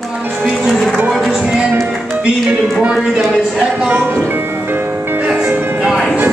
This features a gorgeous hand beaded embroidery that is echoed. That's nice.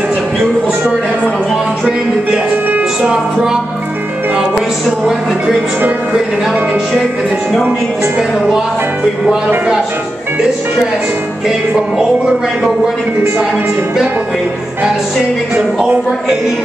It's a beautiful skirt hem with a long train. Yes, the soft drop, uh, waist silhouette, and the draped skirt create an elegant shape, and there's no need to spend a lot for your bridal fashions. This dress came from Over the Rainbow Wedding Consignments in Beverly at a savings of over 80%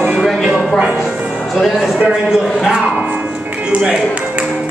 of the regular price. So that is very good. Now, you ready?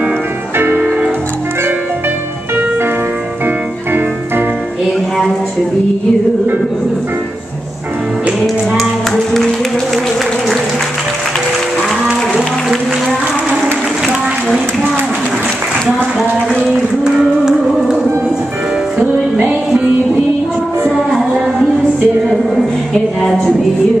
Make me feel I love you still. It had to be you,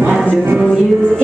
wonderful you.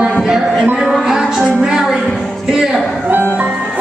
right here, and they were actually married here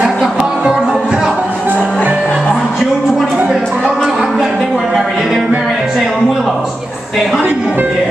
at the Hawthorne Hotel on June 25th. Oh, no, I'm not, they weren't married here. They were married at Salem Willows. They honeymooned there.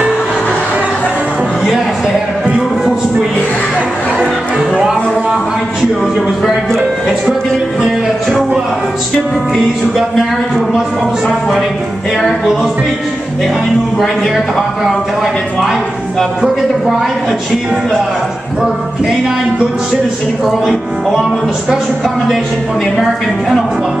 Beach. They honeymooned right there at the Hawthorne Hotel. I didn't lie. Uh, Cricket the bride achieved uh, her canine good citizen early, along with a special commendation from the American Kennel Club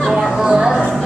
for her.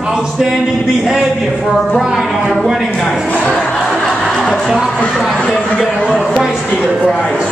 Outstanding behavior for a bride on her wedding night. The photographer said we get a little feisty with brides.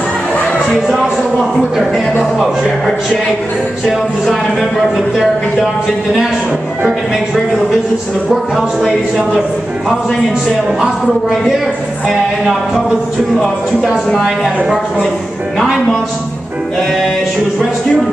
She is also along with her handler, hello, Shepard Shea, Salem designer member of the Therapy Dogs International. Cricket makes regular visits to the Brook House Ladies Center Housing in Salem Hospital right here. And in October of of 2009, at approximately nine months, uh, she was rescued.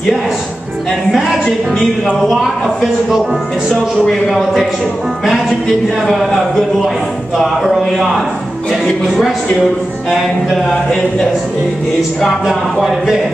Yes. And Magic needed a lot of physical and social rehabilitation. Magic didn't have a, a good life uh, early on. He was rescued, and uh, it, has, he's calmed down quite a bit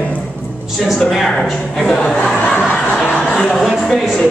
since the marriage. And, you know, let's face it,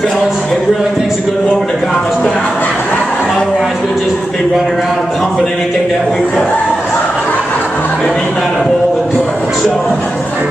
fellas, it really takes a good woman to calm us down. Otherwise, we'd just be running around and humping anything that we could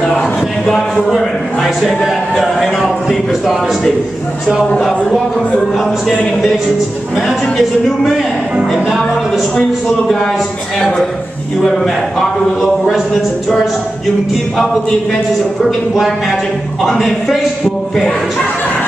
uh, thank God for women. I say that uh, in all the deepest honesty. So, uh, we welcome with understanding and patience. Magic is a new man, and now one of the sweetest little guys ever you ever met. Popular with local residents and tourists, you can keep up with the adventures of Cricket Black Magic on their Facebook page.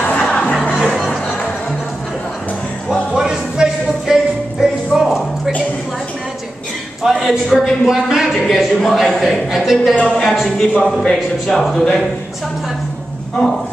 It's Cricket and Black Magic, as you might, think. I think they don't actually keep up the page themselves, do they? Sometimes. Oh.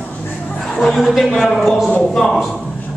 Well, you would think without opposable thumbs,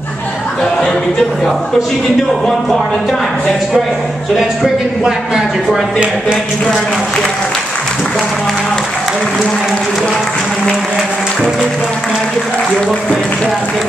uh, it would be difficult. But she can do it one part at a time. That's great. So that's Cricket and Black Magic right there. Thank you very much, Sharon, for coming on out. Everyone has your job coming in there. Cricket and Black Magic, you look fantastic.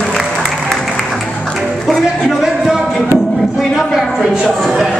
Look at that. You know, that dog can poop and clean up after itself with that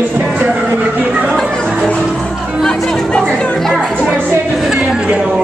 just kept to keep going. All right, so I saved it at the end to get over.